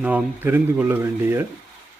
நாம் தெரிந்து கொள்ள வேண்டிய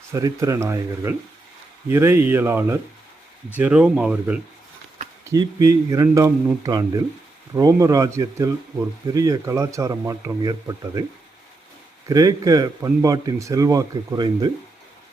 சரித்திர நாயகர்கள் இறையியலாளர் ஜெரோம் அவர்கள் கிபி இரண்டாம் நூற்றாண்டில் ரோம ராஜ்யத்தில் ஒரு பெரிய கலாச்சார மாற்றம் ஏற்பட்டது. கிரேக்க பண்பாட்டின் செல்வாக்கு குறைந்து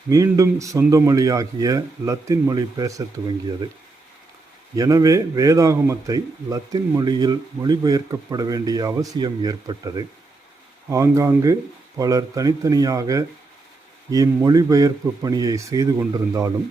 மீண்டும் சொந்த மொழியாகிய லத்தீன் மொழி பேசத் துவங்கியது. எனவே வேதாகமத்தை லத்தீன் மொழியில் மொழிபெயர்க்கப்பட வேண்டிய அவசியம் ஏற்பட்டது. ஆங்காங்கு பலர் தனித்தனியாக இம்மொழிபெயர்ப்பு பணியை செய்து கொண்டிருந்தாலும்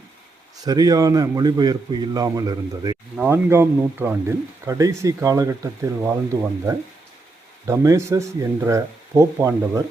சரியான மொழிபெயர்ப்பு இல்லாமல் இருந்தது. நான்காம் நூற்றாண்டில் கடைசி காலகட்டத்தில் வாழ்ந்து வந்த டமேசஸ் என்ற போப்பாண்டவர்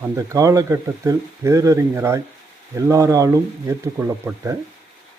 அந்த காலகட்டத்தில் பேரறிஞராய் எல்லாராலும் ஏற்றுக்கொள்ளப்பட்ட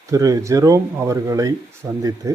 திரு ஜெரோம் அவர்களை சந்தித்து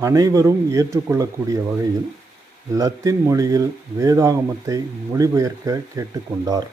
அனைவரும் ஏற்றுக்கொள்ளக்கூடிய வகையில் லத்தீன் மொழியில் வேதாகமத்தை மொழிபெயர்க்க கேட்டுக்கொண்டார்.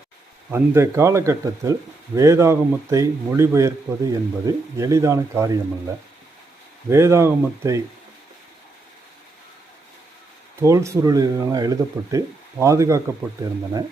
அந்த காலகட்டத்தில் வேதாகமத்தை மொழிபெயர்ப்பது என்பது எளிதான காரியமல்ல. வேதாகமத்தை தோல் சுருளிலான எழுதப்பட்டு பாதுகாக்கப்பட்டிருந்தன.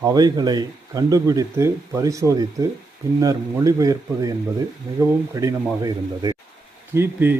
அவைகளை கண்டுபிடித்து பரிசோதித்து பின்னர் மொழிபெயர்ப்பது என்பது மிகவும் கடினமாக இருந்தது. கிபி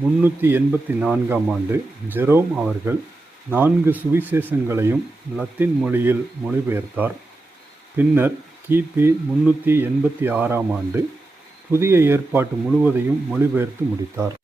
முன்னூற்றி எண்பத்தி நான்காம் ஆண்டு ஜெரோம் அவர்கள் நான்கு சுவிசேஷங்களையும் லத்தீன் மொழியில் மொழிபெயர்த்தார். பின்னர் கிபி முன்னூற்றி எண்பத்தி ஆறாம் ஆண்டு புதிய ஏற்பாட்டு முழுவதையும் மொழிபெயர்த்து முடித்தார்.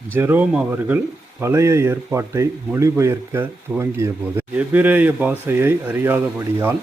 ஜெரோம் அவர்கள் பழைய ஏற்பாட்டை மொழிபெயர்க்க துவங்கிய போது எபிரேய பாஷையை அறியாதபடியால்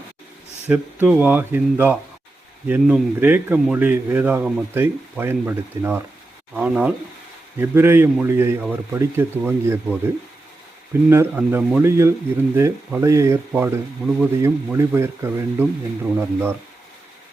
செப்துவாஹிந்தா என்னும் கிரேக்க மொழி வேதாகமத்தை பயன்படுத்தினார். ஆனால் எபிரேய மொழியை அவர் படிக்க துவங்கிய போது பின்னர் அந்த மொழியில் இருந்தே பழைய ஏற்பாடு முழுவதையும் மொழிபெயர்க்க வேண்டும் என்று உணர்ந்தார்.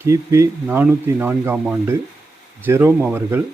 கிபி நானூற்றி நான்காம் ஆண்டு ஜெரோம் அவர்கள்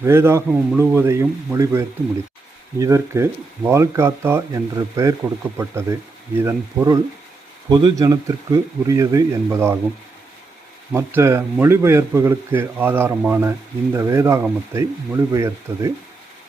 வேதாகமம் முழுவதையும் மொழிபெயர்த்து முடித்தார். இதற்கு வால்காத்தா என்று பெயர் கொடுக்கப்பட்டது. இதன் பொருள் பொது ஜனத்திற்கு உரியது என்பதாகும். மற்ற மொழிபெயர்ப்புகளுக்கு ஆதாரமான இந்த வேதாகமத்தை மொழிபெயர்த்தது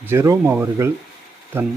ஜெரோம் அவர்கள். தன்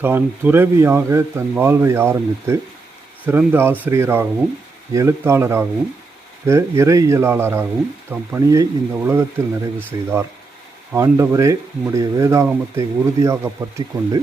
தான் துறவியாக தன் வாழ்வை ஆரம்பித்து சிறந்த ஆசிரியராகவும் எழுத்தாளராகவும் இறையியலாளராகவும் தம் பணியை இந்த உலகத்தில் நிறைவு செய்தார். ஆண்டவரே உம்முடைய வேதாகமத்தை உறுதியாக பற்றி கொண்டு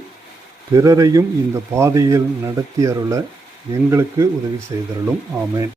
பிறரையும் இந்த பாதையில் நடத்தி அருள எங்களுக்கு உதவி செய்தருளும். ஆமேன்.